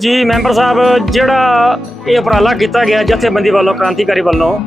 ਜੀ, ਮੈਂਬਰ ਸਾਹਿਬ, ਜਿਹੜਾ ਇਹ ਉਪਰਾਲਾ ਕੀਤਾ ਗਿਆ ਜਥੇਬੰਦੀ ਵੱਲੋਂ, ਕ੍ਰਾਂਤੀਕਾਰੀ ਵੱਲੋਂ,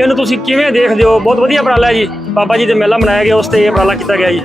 ਇਹਨੂੰ ਤੁਸੀਂ ਕਿਵੇਂ ਦੇਖਦੇ ਹੋ? ਬਹੁਤ ਵਧੀਆ ਉਪਰਾਲਾ ਜੀ। ਬਾਬਾ ਜੀ ਦੇ ਮੇਲਾ ਮਨਾਇਆ ਗਿਆ, ਉਸ ਤੇ ਇਹ ਉਪਰਾਲਾ ਕੀਤਾ ਗਿਆ ਜੀ।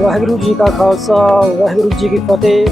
ਵਾਹਿਗੁਰੂ ਜੀ ਕਾ ਖਾਲਸਾ, ਵਾਹਿਗੁਰੂ ਜੀ ਕੀ ਫਤਿਹ।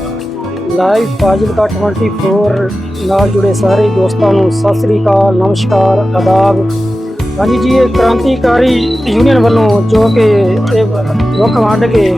ਲਾਈਵ ਫਾਜ਼ਿਲਕਾ 24 ਨਾਲ ਜੁੜੇ ਸਾਰੇ ਦੋਸਤਾਂ ਨੂੰ ਸਤਿ ਸ੍ਰੀ ਅਕਾਲ, ਨਮਸਕਾਰ ਆਦਾਬ ਹਾਂਜੀ ਜੀ, ਇਹ ਕ੍ਰਾਂਤੀਕਾਰੀ ਯੂਨੀਅਨ ਵੱਲੋਂ ਜੋ ਕਿ ਇਹ ਰੁੱਖ ਵੰਡ ਕੇ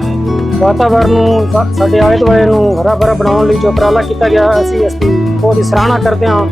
ਵਾਤਾਵਰਨ ਨੂੰ ਸਾਡੇ ਆਲੇ ਦੁਆਲੇ ਨੂੰ ਹਰਾ ਭਰਾ ਬਣਾਉਣ ਲਈ ਜੋ ਉਪਰਾਲਾ ਕੀਤਾ ਗਿਆ, ਅਸੀਂ ਇਸ ਦੀ ਬਹੁਤ ਹੀ ਸਰਾਹਨਾ ਕਰਦੇ ਹਾਂ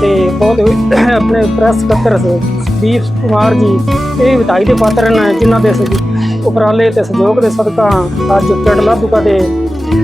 ਤੇ ਬਹੁਤ ਆਪਣੇ ਪ੍ਰੈਸ ਸਕੱਤਰ ਦੀਪ ਕੁਮਾਰ ਜੀ, ਇਹ ਵਧਾਈ ਦੇ ਪਾਤਰ ਨੇ, ਜਿਨ੍ਹਾਂ ਦੇ ਉਪਰਾਲੇ ਤੇ ਸਹਿਯੋਗ ਦੇ ਸਦਕਾ ਅੱਜ ਪਿੰਡ ਲਾਧੂਕਾ ਦੇ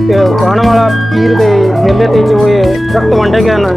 ਤੇ ਆਉਣ ਵਾਲਾ ਪੀਰ ਦੇ ਮੇਲੇ ਤੇ ਜੋ ਇਹ ਦਰਖਤ ਵੰਡੇ ਗਏ ਹਨ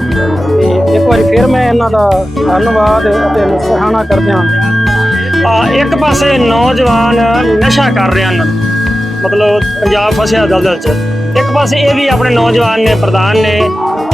ਤੇ ਵਾਰੀ ਫਿਰ ਮੈਂ ਇਹਨਾਂ ਦਾ ਧੰਨਵਾਦ ਅਤੇ ਸਰਾਹਣਾ ਕਰਦਿਆਂ ਆ, ਇੱਕ ਪਾਸੇ ਨੌਜਵਾਨ ਨਸ਼ਾ ਕਰ ਰਹੇ ਹਨ, ਮਤਲਬ ਪੰਜਾਬ ਫਸਿਆ ਦਲਦਲ 'ਚ। ਇੱਕ ਪਾਸੇ ਇਹ ਵੀ ਆਪਣੇ ਨੌਜਵਾਨ ਨੇ, ਪ੍ਰਧਾਨ ਨੇ,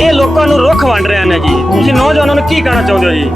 ਇਹ ਲੋਕਾਂ ਨੂੰ ਰੁੱਖ ਵੰਡ ਰਹੇ ਨੇ ਜੀ। ਤੁਸੀਂ ਨੌਜਵਾਨਾਂ ਨੂੰ ਕੀ ਕਹਿਣਾ ਚਾਹੁੰਦੇ ਹੋ ਜੀ?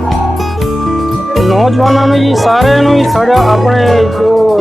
ਨੌਜਵਾਨਾਂ ਨੂੰ ਜੀ, ਸਾਰਿਆਂ ਨੂੰ ਹੀ ਸਾਡਾ ਆਪਣੇ ਜੋ,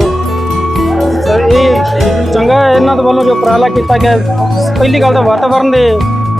ਇਹ ਚੰਗਾ ਇਹਨਾਂ ਦੇ ਵੱਲੋਂ ਜੋ ਉਪਰਾਲਾ ਕੀਤਾ ਗਿਆ, ਪਹਿਲੀ ਗੱਲ ਤਾਂ ਵਾਤਾਵਰਨ ਦੇ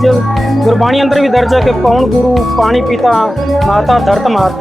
ਜੋ ਗੁਰਬਾਣੀ ਅੰਦਰ ਵੀ ਦਰਜ ਹੈ ਕਿ ਪੌਣ ਗੁਰੂ, ਪਾਣੀ ਪੀਤਾ, ਮਾਤਾ ਧਰਤ ਮਾਤ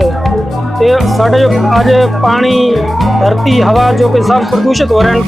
ਤੇ ਸਾਡੇ ਜੋ ਅੱਜ ਪਾਣੀ, ਧਰਤੀ, ਹਵਾ ਜੋ ਕਿ ਸਭ ਪ੍ਰਦੂਸ਼ਿਤ ਹੋ ਰਹੇ ਹਨ।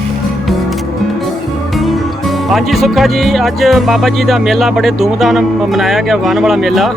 ਹਾਂਜੀ ਸੁੱਖਾ ਜੀ, ਅੱਜ ਬਾਬਾ ਜੀ ਦਾ ਮੇਲਾ ਬੜੇ ਧੂਮਧਾਮ ਮ- ਮਨਾਇਆ ਗਿਆ ਵਾਨ ਵਾਲਾ ਮੇਲਾ।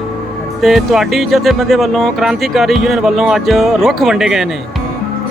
ਤੇ ਤੁਹਾਡੀ ਜਥੇਬੰਦੀ ਵੱਲੋਂ, ਕ੍ਰਾਂਤੀਕਾਰੀ ਯੂਨੀਅਨ ਵੱਲੋਂ ਅੱਜ ਰੁੱਖ ਵੰਡੇ ਗਏ ਨੇ।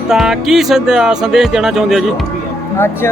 ਤਾਂ ਕੀ ਸੰਦੇਸ਼ ਦੇਣਾ ਚਾਹੁੰਦੇ ਹੋ ਜੀ? ਅੱਜ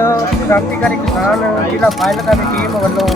ਕ੍ਰਾਂਤੀਕਾਰੀ ਕਿਸਾਨ, ਜ਼ਿਲ੍ਹਾ ਫਾਜ਼ਿਲਕਾ ਦੀ ਟੀਮ ਵੱਲੋਂ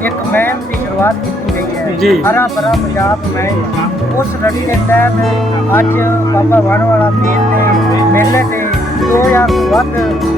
ਇੱਕ ਮੁਹਿੰਮ ਦੀ ਸ਼ੁਰੂਆਤ ਕੀਤੀ ਗਈ ਹੈ। ਜੀ। ਹਰਾ ਭਰਾ ਪੰਜਾਬ ਮੁਹਿੰਮ। ਉਸ ਲੜੀ ਦੇ ਤਹਿਤ ਅੱਜ ਬਾਬਾ ਵਾਲਾ ਪੀਰ ਦੇ ਮੇਲੇ ਤੇ 2000 ਤੋਂ ਵੱਧ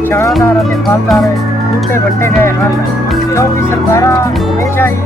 ਸ਼ਾਨਦਾਰ ਅਤੇ ਫਲਦਾਰ ਬੂਟੇ ਵੱਡੇ ਗਏ ਹਨ। ਕਿਉਂਕਿ ਸਰਕਾਰਾਂ ਹਮੇਸ਼ਾ ਹੀ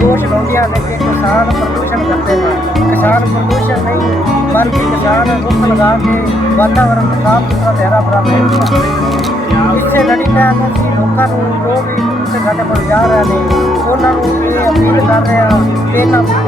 ਦੋਸ਼ ਲਾਉਂਦੀਆਂ ਨੇ ਕਿ ਕਿਸਾਨ ਪ੍ਰਦੂਸ਼ਣ ਕਰਦੇ ਹਨ ਕਿਸਾਨ ਪ੍ਰਦੂਸ਼ਣ ਨਹੀਂ ਬਲਕਿ ਕਿਸਾਨ ਰੁੱਖ ਲਗਾ ਕੇ ਵਾਤਾਵਰਨ ਨੂੰ ਸਾਫ਼ ਸੁਥਰਾ ਤੇ ਹਰਾ ਭਰਾ ਬਣਾਉਂਦੇ ਹਨ ਇਸੇ ਲੜੀ ਤਹਿਤ ਅਸੀਂ ਲੋਕਾਂ ਨੂੰ ਜੋ ਵੀ ਸਾਡੇ ਕੋਲ ਜਾ ਰਹੇ ਨੇ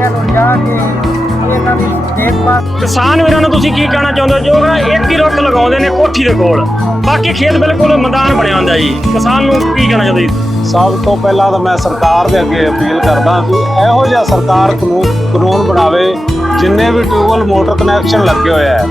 ਇਹਨਾਂ ਬੂਟਿਆਂ ਨੂੰ ਜਾ ਕੇ ਇਹਨਾਂ ਦੀ ਦੇਖਭਾਲ ਕਿਸਾਨ ਵੀਰਾਂ ਨੂੰ ਤੁਸੀਂ ਕੀ ਕਹਿਣਾ ਚਾਹੁੰਦੇ ਹੋ? ਜੋ ਇੱਕ ਹੀ ਰੁੱਖ ਲਗਾਉਂਦੇ ਨੇ ਕੋਠੀ ਦੇ ਕੋਲ। ਬਾਕੀ ਖੇਤ ਬਿਲਕੁਲ ਮੈਦਾਨ ਬਣਿਆ ਹੁੰਦਾ ਜੀ। ਕਿਸਾਨ ਨੂੰ ਕੀ ਕਹਿਣਾ ਚਾਹੁੰਦੇ ਜੀ? ਸਭ ਤੋਂ ਪਹਿਲਾਂ ਤਾਂ ਮੈਂ ਸਰਕਾਰ ਦੇ ਅੱਗੇ ਅਪੀਲ ਕਰਦਾ ਕਿ ਇਹੋ ਜਿਹਾ ਸਰਕਾਰ ਕਾਨੂੰਨ ਕਾਨੂੰਨ ਬਣਾਵੇ ਜਿੰਨੇ ਵੀ ਟਿਊਬਲ ਮੋਟਰ ਕਨੈਕਸ਼ਨ ਲੱਗੇ ਹੋਏ ਆ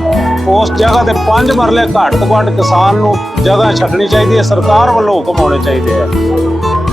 ਉਸ ਜਗ੍ਹਾ ਤੇ ਪੰਜ ਮਰਲੇ ਘੱਟ ਤੋਂ ਘੱਟ ਕਿਸਾਨ ਨੂੰ ਜਗ੍ਹਾ ਛੱਡਣੀ ਚਾਹੀਦੀ ਹੈ ਸਰਕਾਰ ਵੱਲੋਂ ਹੁਕਮ ਹੋਣੇ ਚਾਹੀਦੇ ਆ।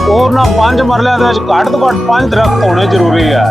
ਉਹਨਾਂ ਪੰਜ ਮਰਲਿਆਂ ਦੇ ਵਿੱਚ ਘੱਟ ਤੋਂ ਘੱਟ ਪੰਜ ਦਰਖਤ ਹੋਣੇ ਜ਼ਰੂਰੀ ਆ।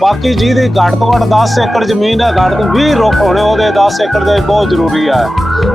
ਬਾਕੀ ਜਿਹਦੀ ਘੱਟ ਤੋਂ ਘੱਟ 10 ਏਕੜ ਜ਼ਮੀਨ ਹੈ, ਘੱਟ ਤੋਂ 20 ਰੁੱਖ ਹੋਣੇ, ਉਹਦੇ 10 ਏਕੜ ਦੇ ਬਹੁਤ ਜ਼ਰੂਰੀ ਹੈ।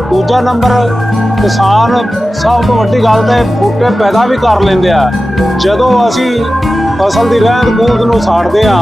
ਦੂਜਾ ਨੰਬਰ, ਕਿਸਾਨ ਸਭ ਤੋਂ ਵੱਡੀ ਗੱਲ ਤਾਂ ਬੂਟੇ ਪੈਦਾ ਵੀ ਕਰ ਲੈਂਦੇ ਆ। ਜਦੋਂ ਅਸੀਂ ਫਸਲ ਦੀ ਰਹਿੰਦ ਖੂੰਹਦ ਨੂੰ ਸਾੜਦੇ ਆ,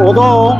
ਉਦੋਂ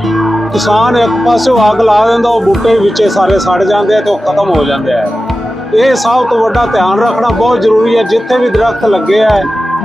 ਕਿਸਾਨ ਇੱਕ ਪਾਸੇ ਅੱਗ ਲਾ ਦਿੰਦਾ, ਉਹ ਬੂਟੇ ਵੀ ਵਿੱਚੇ ਸਾਰੇ ਸੜ ਜਾਂਦੇ ਆ ਤੇ ਉਹ ਖਤਮ ਹੋ ਜਾਂਦੇ ਆ। ਇਹ ਸਭ ਤੋਂ ਵੱਡਾ ਧਿਆਨ ਰੱਖਣਾ ਬਹੁਤ ਜ਼ਰੂਰੀ ਹੈ, ਜਿੱਥੇ ਵੀ ਦਰਖਤ ਲੱਗੇ ਆ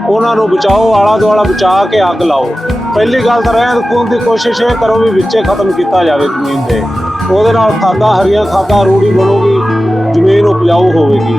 ਉਹਨਾਂ ਨੂੰ ਬਚਾਓ ਆਲਾ ਦੁਆਲਾ ਬਚਾ ਕੇ ਅੱਗ ਲਾਓ। ਪਹਿਲੀ ਗੱਲ ਤਾਂ ਰਹਿੰਦ ਖੂੰਹਦ ਦੀ ਕੋਸ਼ਿਸ਼ ਇਹ ਕਰੋ ਵੀ ਵਿੱਚੇ ਖਤਮ ਕੀਤਾ ਜਾਵੇ ਜ਼ਮੀਨ ਦੇ ਉਹਦੇ ਨਾਲ ਖਾਦਾਂ ਹਰੀਆਂ ਖਾਦਾਂ ਰੂੜੀ ਬਣੂਗੀ ਜ਼ਮੀਨ ਉਪਜਾਊ ਹੋਵੇਗੀ।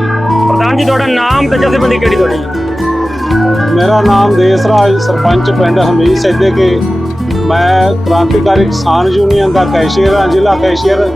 ਪ੍ਰਧਾਨ ਜੀ ਤੁਹਾਡਾ ਨਾਮ ਤੇ ਜਥੇਬੰਦੀ ਕਿਹੜੀ ਤੁਹਾਡੀ? ਮੇਰਾ ਨਾਮ ਦੇਸਰਾਜ ਸਰਪੰਚ ਪਿੰਡ ਹਮੀਰ ਸੈਦੇ ਕੇ ਮੈਂ ਕ੍ਰਾਂਤੀਕਾਰੀ ਕਿਸਾਨ ਯੂਨੀਅਨ ਦਾ ਕੈਸ਼ੀਅਰ ਹਾਂ ਜ਼ਿਲ੍ਹਾ ਕੈਸ਼ੀਅਰ।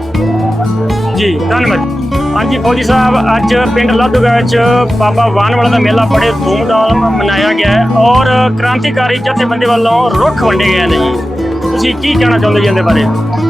ਜੀ ਧੰਨਵਾਦ। ਹਾਂਜੀ ਫੌਜੀ ਸਾਹਿਬ ਅੱਜ ਪਿੰਡ ਲਾਧੂਗਾ ਵਿੱਚ ਬਾਬਾ ਵਾਨ ਵਾਲਾ ਦਾ ਮੇਲਾ ਬੜੇ ਧੂਮਧਾਮ ਮਨਾਇਆ ਗਿਆ ਹੈ ਔਰ ਕ੍ਰਾਂਤੀਕਾਰੀ ਜਥੇਬੰਦੀ ਵੱਲੋਂ ਰੁੱਖ ਵੰਡੇ ਗਏ ਨੇ ਜੀ। ਤੁਸੀਂ ਕੀ ਕਹਿਣਾ ਚਾਹੁੰਦੇ ਜੀ ਇਹਦੇ ਬਾਰੇ?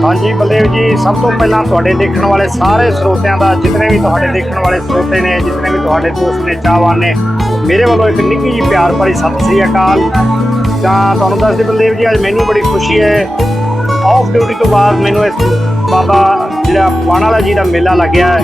ਹਾਂਜੀ ਬਲਦੇਵ ਜੀ ਸਭ ਤੋਂ ਪਹਿਲਾਂ ਤੁਹਾਡੇ ਦੇਖਣ ਵਾਲੇ ਸਾਰੇ ਸਰੋਤਿਆਂ ਦਾ ਜਿਤਨੇ ਵੀ ਤੁਹਾਡੇ ਦੇਖਣ ਵਾਲੇ ਸਰੋਤੇ ਨੇ ਜਿਤਨੇ ਵੀ ਤੁਹਾਡੇ ਦੋਸਤ ਨੇ ਚਾਹਵਾਨ ਨੇ ਮੇਰੇ ਵੱਲੋਂ ਇੱਕ ਨਿੱਕੀ ਜਿਹੀ ਪਿਆਰ ਭਰੀ ਸਤਿ ਸ੍ਰੀ ਅਕਾਲ। ਤਾਂ ਤੁਹਾਨੂੰ ਦੱਸਦੇ ਬਲਦੇਵ ਜੀ, ਅੱਜ ਮੈਨੂੰ ਬੜੀ ਖੁਸ਼ੀ ਹੈ। ਆਫ ਡਿਊਟੀ ਤੋਂ ਬਾਅਦ ਮੈਨੂੰ ਇਸ ਬਾਬਾ ਜਿਹੜਾ ਵਾਣਾਲਾ ਜੀ ਦਾ ਮੇਲਾ ਲੱਗਿਆ ਹੈ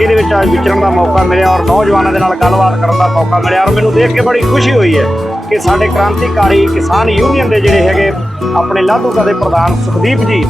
ਇਹਦੇ ਵਿੱਚ ਅੱਜ ਵਿਚਰਨ ਦਾ ਮੌਕਾ ਮਿਲਿਆ ਔਰ ਨੌਜਵਾਨਾਂ ਦੇ ਨਾਲ ਗੱਲਬਾਤ ਕਰਨ ਦਾ ਮੌਕਾ ਮਿਲਿਆ ਔਰ ਮੈਨੂੰ ਦੇਖ ਕੇ ਬੜੀ ਖੁਸ਼ੀ ਹੋਈ ਹੈ ਕਿ ਸਾਡੇ ਕ੍ਰਾਂਤੀਕਾਰੀ ਕਿਸਾਨ ਯੂਨੀਅਨ ਦੇ ਜਿਹੜੇ ਹੈਗੇ ਆਪਣੇ ਲਾਧੂਕਾ ਦੇ ਪ੍ਰਧਾਨ ਸੁਖਦੀਪ ਜੀ,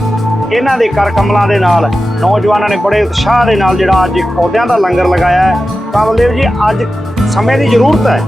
ਇਹਨਾਂ ਦੇ ਕਰ ਕਮਲਾਂ ਦੇ ਨਾਲ, ਨੌਜਵਾਨਾਂ ਨੇ ਬੜੇ ਉਤਸ਼ਾਹ ਦੇ ਨਾਲ ਜਿਹੜਾ ਅੱਜ ਪੌਦਿਆਂ ਦਾ ਲੰਗਰ ਲਗਾਇਆ ਹੈ। ਤਾਂ ਬਲਦੇਵ ਜੀ, ਅੱਜ ਸਮੇਂ ਦੀ ਜ਼ਰੂਰਤ ਹੈ।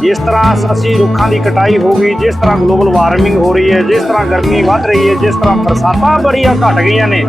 ਜਿਸ ਤਰ੍ਹਾਂ ਅਸੀਂ ਰੁੱਖਾਂ ਦੀ ਕਟਾਈ ਹੋ ਗਈ, ਜਿਸ ਤਰ੍ਹਾਂ ਗਲੋਬਲ ਵਾਰਮਿੰਗ ਹੋ ਰਹੀ ਹੈ, ਜਿਸ ਤਰ੍ਹਾਂ ਗਰਮੀ ਵੱਧ ਰਹੀ ਹੈ, ਜਿਸ ਤਰ੍ਹਾਂ ਬਰਸਾਤਾਂ ਬੜੀਆਂ ਘਟ ਗਈਆਂ ਨੇ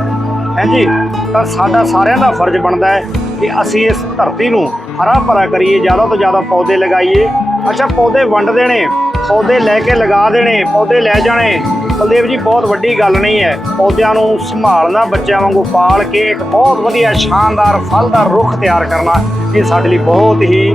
ਹਾਂਜੀ ਤਾਂ ਸਾਡਾ ਸਾਰਿਆਂ ਦਾ ਫਰਜ਼ ਬਣਦਾ ਹੈ ਕਿ ਅਸੀਂ ਇਸ ਧਰਤੀ ਨੂੰ ਹਰਾ ਭਰਾ ਕਰੀਏ, ਜ਼ਿਆਦਾ ਤੋਂ ਜ਼ਿਆਦਾ ਪੌਦੇ ਲਗਾਈਏ। ਅੱਛਾ, ਪੌਦੇ ਵੰਡ ਦੇਣੇ, ਪੌਦੇ ਲੈ ਕੇ ਲਗਾ ਦੇਣੇ, ਪੌਦੇ ਲੈ ਜਾਣੇ। ਬਲਦੇਵ ਜੀ, ਬਹੁਤ ਵੱਡੀ ਗੱਲ ਨਹੀਂ ਹੈ। ਪੌਦਿਆਂ ਨੂੰ ਸੰਭਾਲਣਾ, ਬੱਚਿਆਂ ਵਾਂਗੂ ਪਾਲ ਕੇ ਇੱਕ ਬਹੁਤ ਵਧੀਆ ਸ਼ਾਨਦਾਰ ਫਲਦਾਰ ਰੁੱਖ ਤਿਆਰ ਕਰਨਾ, ਇਹ ਸਾਡੇ ਲਈ ਬਹੁਤ ਹੀ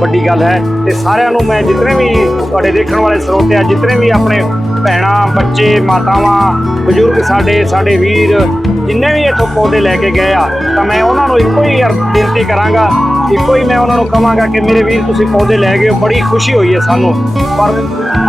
ਵੱਡੀ ਗੱਲ ਹੈ ਤੇ ਸਾਰਿਆਂ ਨੂੰ ਮੈਂ ਜਿਤਨੇ ਵੀ ਤੁਹਾਡੇ ਦੇਖਣ ਵਾਲੇ ਸਰੋਤੇ ਆ, ਜਿਤਨੇ ਵੀ ਆਪਣੇ ਭੈਣਾਂ, ਬੱਚੇ, ਮਾਤਾਵਾਂ, ਬਜ਼ੁਰਗ ਸਾਡੇ ਸਾਡੇ ਵੀਰ, ਜਿੰਨੇ ਵੀ ਇੱਥੋਂ ਪੌਦੇ ਲੈ ਕੇ ਗਏ ਆ, ਤਾਂ ਮੈਂ ਉਹਨਾਂ ਨੂੰ ਇੱਕੋ ਹੀ ਬੇਨਤੀ ਕਰਾਂਗਾ ਇੱਕੋ ਹੀ ਮੈਂ ਉਹਨਾਂ ਨੂੰ ਕਹਾਂਗਾ ਕਿ ਮੇਰੇ ਵੀਰ ਤੁਸੀਂ ਪੌਦੇ ਲੈ ਗਏ ਹੋ, ਬੜੀ ਖੁਸ਼ੀ ਹੋਈ ਹੈ ਸਾਨੂੰ। ਪਰ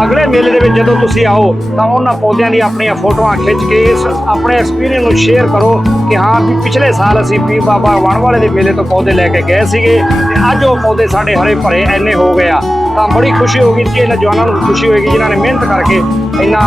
ਅਗਲੇ ਮੇਲੇ ਦੇ ਵਿੱਚ ਜਦੋਂ ਤੁਸੀਂ ਆਓ, ਤਾਂ ਉਹਨਾਂ ਪੌਦਿਆਂ ਦੀ ਆਪਣੀਆਂ ਫੋਟੋਆਂ ਖਿੱਚ ਕੇ ਇਸ ਆਪਣੇ ਐਕਸਪੀਰੀਅੰਸ ਨੂੰ ਸ਼ੇਅਰ ਕਰੋ ਕਿ ਹਾਂ ਵੀ ਪਿਛਲੇ ਸਾਲ ਅਸੀਂ ਪੀਰ ਬਾਬਾ ਵਣ ਦੇ ਮੇਲੇ ਤੋਂ ਪੌਦੇ ਲੈ ਕੇ ਗਏ ਸੀਗੇ ਤੇ ਅੱਜ ਉਹ ਪੌਦੇ ਸਾਡੇ ਹਰੇ ਭਰੇ ਐਨੇ ਹੋ ਗਏ ਆ। ਤਾਂ ਬੜੀ ਖੁਸ਼ੀ ਹੋਗੀ ਕਿ ਇਹਨਾਂ ਜਵਾਨਾਂ ਨੂੰ ਖੁਸ਼ੀ ਹੋਏਗੀ, ਜਿਨ੍ਹਾਂ ਨੇ ਮਿਹਨਤ ਕਰਕੇ ਇੰਨਾ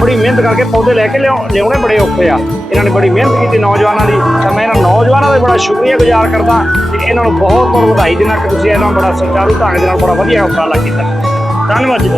ਬੜੀ ਮਿਹਨਤ ਕਰਕੇ ਪੌਦੇ ਲੈ ਕੇ ਲਿਆਉ- ਲਿਆਉਣੇ ਬੜੇ ਔਖੇ ਆ। ਇਹਨਾਂ ਨੇ ਬੜੀ ਮਿਹਨਤ ਕੀਤੀ ਨੌਜਵਾਨਾਂ ਦੀ। ਤਾਂ ਮੈਂ ਇਹਨਾਂ ਨੌਜਵਾਨਾਂ ਦਾ ਬੜਾ ਸ਼ੁਕਰੀਆ ਗੁਜ਼ਾਰ ਕਰਦਾ ਤੇ ਇਹਨਾਂ ਨੂੰ ਬਹੁਤ ਬਹੁਤ ਵਧਾਈ ਦੇਣਾ ਕਿ ਤੁਸੀਂ ਇਹਨਾਂ ਬੜਾ ਸੁਚਾਰੂ ਢੰਗ ਦੇ ਨਾਲ ਬੜਾ ਵਧੀਆ ਉਪਰਾਲਾ ਕੀਤਾ ਧੰਨਵਾਦ ਜੀ